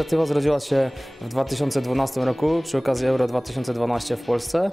inicjatywa zrodziła się w 2012 roku przy okazji Euro 2012 w Polsce.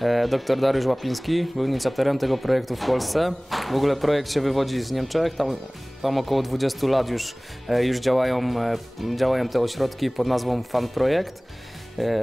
E, Dr Dariusz Łapiński był inicjatorem tego projektu w Polsce. W ogóle projekt się wywodzi z Niemczech. Tam, tam około 20 lat już, e, już działają, e, działają te ośrodki pod nazwą Fan Projekt.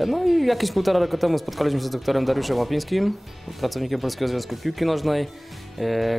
No i jakieś półtora roku temu spotkaliśmy się z doktorem Dariuszem Łapińskim, pracownikiem Polskiego Związku Piłki Nożnej,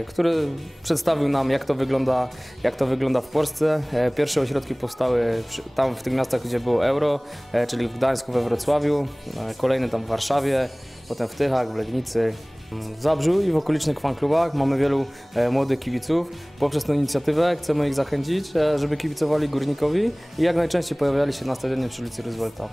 który przedstawił nam jak to wygląda, jak to wygląda w Polsce. E, Pierwsze ośrodki powstały tam w tych miastach, gdzie było euro, e, czyli w Gdańsku, we Wrocławiu, e, kolejne tam w Warszawie, potem w Tychach, w Legnicy. W Zabrzu i w okolicznych fanklubach mamy wielu e, młodych kibiców. Poprzez tę inicjatywę chcemy ich zachęcić, e, żeby kibicowali Górnikowi i jak najczęściej pojawiali się na stadionie przy ulicy Roosevelta.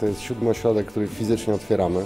To jest siódmy ośrodek, który fizycznie otwieramy.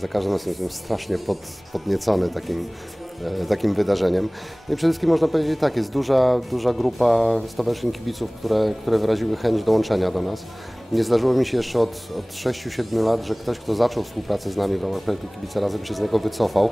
Za każdym razem jestem strasznie pod, podniecony takim, e, takim wydarzeniem. No I przede wszystkim można powiedzieć tak, jest duża, duża grupa stowarzyszeń kibiców, które, które wyraziły chęć dołączenia do nas. Nie zdarzyło mi się jeszcze od, od 6-7 lat, że ktoś, kto zaczął współpracę z nami w ramach projektu Kibice Razem się z niego wycofał.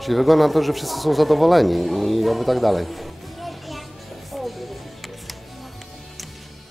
Czyli wygląda na to, że wszyscy są zadowoleni i oby tak dalej.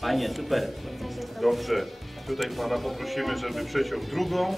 Fajnie, super. Dobrze, tutaj pana poprosimy, żeby przeciął drugą.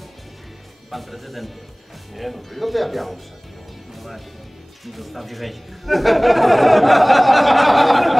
Pan prezydent. Nie, no. No to ja białą No właśnie. Mi zostawiłeś.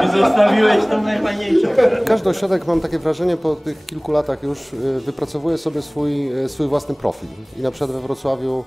Mi zostawiłeś tą najfajniejszą. Każdy ośrodek, mam takie wrażenie, po tych kilku latach już y, wypracowuje sobie swój, y, swój własny profil. I na przykład we Wrocławiu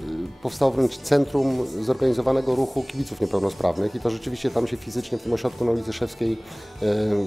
y, powstało wręcz centrum zorganizowanego ruchu kibiców niepełnosprawnych i to rzeczywiście tam się fizycznie w tym ośrodku na ulicy Szewskiej,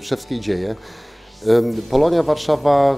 Szewskiej dzieje. Polonia Warszawa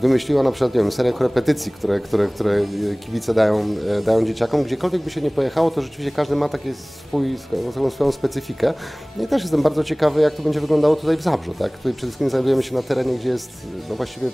wymyśliła na przykład nie wiem, serię korepetycji, które, które, które kibice dają, y, dają dzieciakom. Gdziekolwiek by się nie pojechało, to rzeczywiście każdy ma taki swój, taką swoją specyfikę. No i też jestem bardzo ciekawy, jak to będzie wyglądało tutaj w Zabrzu. Tak? Tutaj przede wszystkim znajdujemy się na terenie, gdzie jest no właściwie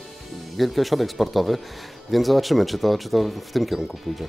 wielki ośrodek sportowy, więc zobaczymy, czy to, czy to w tym kierunku pójdzie.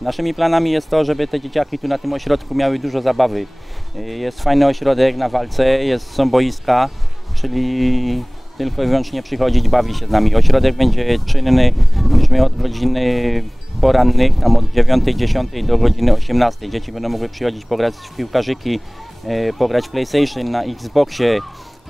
Naszymi planami jest to, żeby te dzieciaki tu na tym ośrodku miały dużo zabawy. Jest fajny ośrodek na walce, jest, są boiska, czyli tylko i wyłącznie przychodzić, bawić się z nami. Ośrodek będzie czynny już my od godziny porannych, tam od 9-10 do godziny 18. Dzieci będą mogły przychodzić pograć w piłkarzyki, e, pograć w PlayStation, na Xboxie.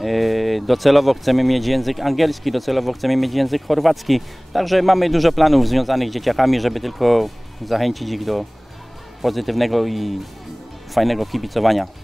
E, Docelowo chcemy mieć język angielski, docelowo chcemy mieć język chorwacki. Także mamy dużo planów związanych z dzieciakami, żeby tylko zachęcić ich do pozytywnego i fajnego kibicowania.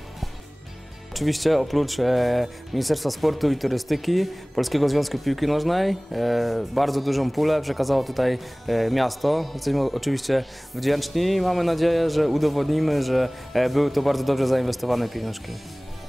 Oczywiście oprócz e, Ministerstwa Sportu i Turystyki, Polskiego Związku Piłki Nożnej, e, bardzo dużą pulę przekazało tutaj e, miasto. Jesteśmy oczywiście wdzięczni i mamy nadzieję, że udowodnimy, że e, były to bardzo dobrze zainwestowane pieniążki.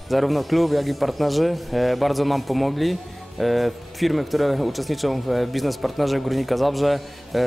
Zarówno klub, jak i partnerzy e, bardzo nam pomogli. E, Firmy, które uczestniczą w biznes partnerze Górnika Zabrze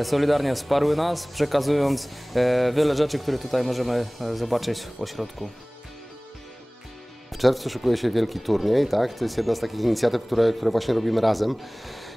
solidarnie wsparły nas, przekazując wiele rzeczy, które tutaj możemy zobaczyć w ośrodku. W czerwcu szykuje się wielki turniej, tak? To jest jedna z takich inicjatyw, które, które właśnie robimy razem.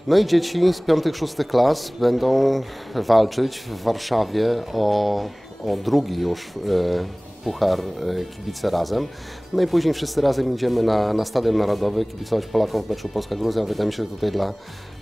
No i dzieci z piątych, szóstych klas będą walczyć w Warszawie o, o drugi już e, puchar e, Kibice Razem. No i później wszyscy razem idziemy na, na Stadion Narodowy kibicować Polakom w meczu Polska-Gruzja. Wydaje mi się, że tutaj dla,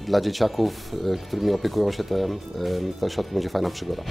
dla dzieciaków, e, którymi opiekują się te, te ośrodki, będzie fajna przygoda.